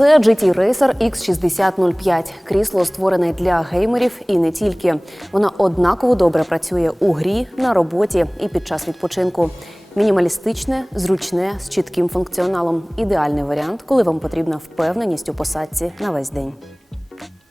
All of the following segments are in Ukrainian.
Це GT Racer X6005. Крісло створене для геймерів і не тільки. Вона однаково добре працює у грі, на роботі і під час відпочинку. Мінімалістичне, зручне, з чітким функціоналом. Ідеальний варіант, коли вам потрібна впевненість у посадці на весь день.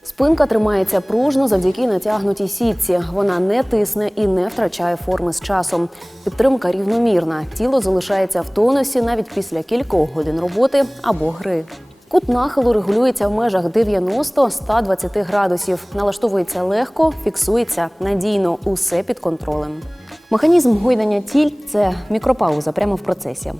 Спинка тримається пружно завдяки натягнутій сітці. Вона не тисне і не втрачає форми з часом. Підтримка рівномірна. Тіло залишається в тонусі навіть після кількох годин роботи або гри. Кут нахилу регулюється в межах 90-120 градусів. Налаштовується легко, фіксується надійно. Усе під контролем. Механізм гойдання тіль це мікропауза прямо в процесі.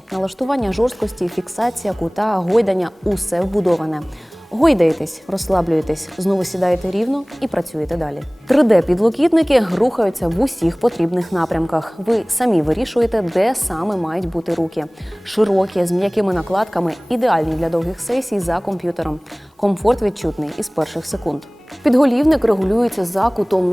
Налаштування жорсткості, фіксація кута, гойдання усе вбудоване. Гойдаєтесь, розслаблюєтесь, знову сідаєте рівно і працюєте далі. 3D-підлокітники рухаються в усіх потрібних напрямках. Ви самі вирішуєте, де саме мають бути руки. Широкі, з м'якими накладками, ідеальні для довгих сесій за комп'ютером. Комфорт відчутний із перших секунд. Підголівник регулюється за кутом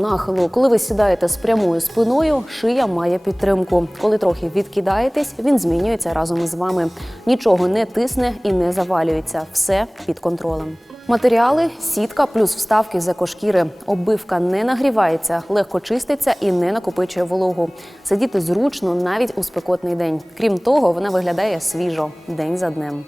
нахилу. Коли ви сідаєте з прямою спиною, шия має підтримку. Коли трохи відкидаєтесь, він змінюється разом із вами. Нічого не тисне і не завалюється. Все під контролем. Матеріали сітка плюс вставки з екошкіри. Оббивка не нагрівається, легко чиститься і не накопичує вологу. Сидіти зручно навіть у спекотний день. Крім того, вона виглядає свіжо день за днем.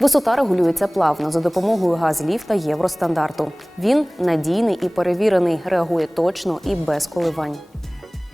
Висота регулюється плавно за допомогою газліфта євростандарту. Він надійний і перевірений, реагує точно і без коливань.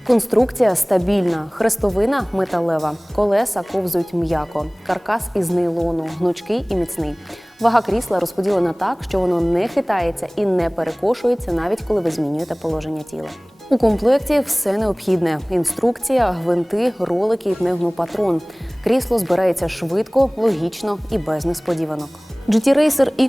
Конструкція стабільна, хрестовина металева, колеса ковзують м'яко, каркас із нейлону, гнучкий і міцний. Вага крісла розподілена так, що воно не хитається і не перекошується, навіть коли ви змінюєте положення тіла. У комплекті все необхідне: інструкція, гвинти, ролики і пневмопатрон. Крісло збирається швидко, логічно і без несподіванок. GT Racer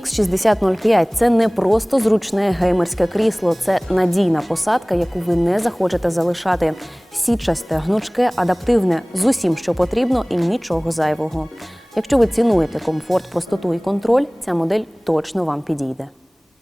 X6005 – це не просто зручне геймерське крісло, це надійна посадка, яку ви не захочете залишати. Січасте, гнучке, адаптивне з усім, що потрібно, і нічого зайвого. Якщо ви цінуєте комфорт, простоту і контроль, ця модель точно вам підійде.